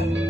Amen.